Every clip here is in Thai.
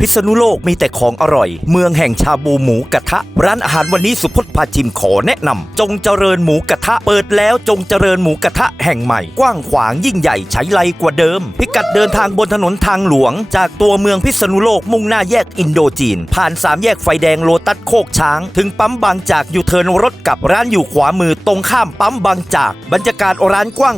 พิษณุโลกมีแต่ของอร่อย เมืองแห่งชาบูหมูกระทะ ร้านอาหารวันนี้สุพจน์พาชิมขอแนะนำจงเจริญหมูกระทะเปิดแล้วจงเจริญหมูกระทะแห่งใหม่ กว้างขวางยิ่งใหญ่ใช้ไรกว่าเดิม พิกัดเดินทางบนถนนทางหลวง จากตัวเมืองพิษณุโลกมุ่งหน้าแยกอินโดจีน ผ่านสามแยกไฟแดงโลตัสโคกช้าง ถึงปั๊มบางจากอยู่เทินรถกลับร้านอยู่ขวามือตรงข้ามปั๊มบางจาก บรรยากาศร้านกว้าง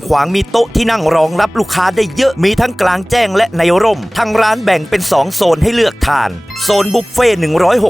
ขวางมีโต๊ะที่นั่งรองรับลูกค้าได้เยอะมีทั้งกลางแจ้งและในร่มทางร้านแบ่งเป็น 2 โซนให้เลือกทานโซนบุฟเฟ่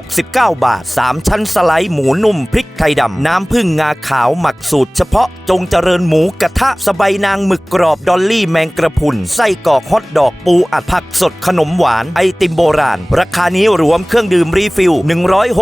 169 บาท 3 ชั้นสไลด์หมูนุ่มพริกไทยดำ น้ำผึ้งงาขาวหมักสูตรเฉพาะจงเจริญหมูกระทะสบายนางหมึกกรอบดอลลี่แมงกระพุนไส้กรอกฮอทดอกปูอัดผักสดขนมหวานไอติมโบราณ ราคานี้รวมเครื่องดื่มรีฟิล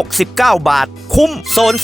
169 บาท คุ้มโซน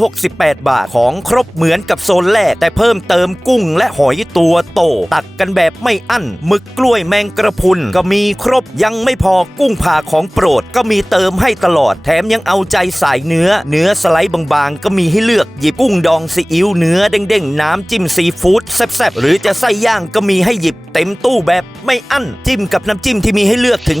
268 บาทของครบเหมือนกับโซนแรก แต่เพิ่มเติมกุ้งและหอยตัวโต ตักกันแบบไม่อั้นหมึกกล้วยแมงกระพุนก็มีครบยังไม่พอกุ้งผ่าของโปรดก็มีเติมให้ตลอด แถมยังเอาใจสายเนื้อ เนื้อสไลด์บางๆ ก็มีให้เลือกหยิบกุ้งดองซีอิ๊วเนื้อเด้งๆ น้ำจิ้มซีฟู้ดแซ่บๆ หรือจะไส้ย่างก็มีให้หยิบเต็มตู้แบบไม่อั้น จิ้มกับน้ำจิ้มที่มีให้เลือกถึง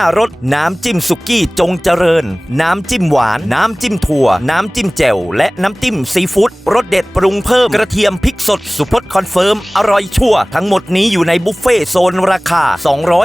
5รสน้ำจิ้มสุกี้จงเจริญ น้ำจิ้มหวาน น้ำจิ้มถั่ว น้ำจิ้มแจ่วและน้ำจิ้มซีฟู้ดรสเด็ดปรุงเพิ่มกระเทียมพริกสดสุพจน์คอนเฟิร์มอร่อยชั่ว ทั้งหมดนี้อยู่ในบุฟเฟ่ต์โซนราคา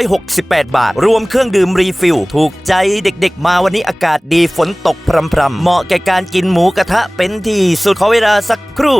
268 บาท รวมเครื่องดื่มรีฟิลถูกใจเด็กๆ มาวันนี้อากาศดีฝนตกพรำๆ เหมาะแก่การกินหมูกระทะเป็นที่สุดขอเวลาสักครู่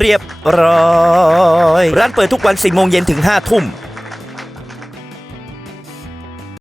เรียบร้อย ร้านเปิดทุกวัน 4 โมงเย็นถึง 5 ทุ่ม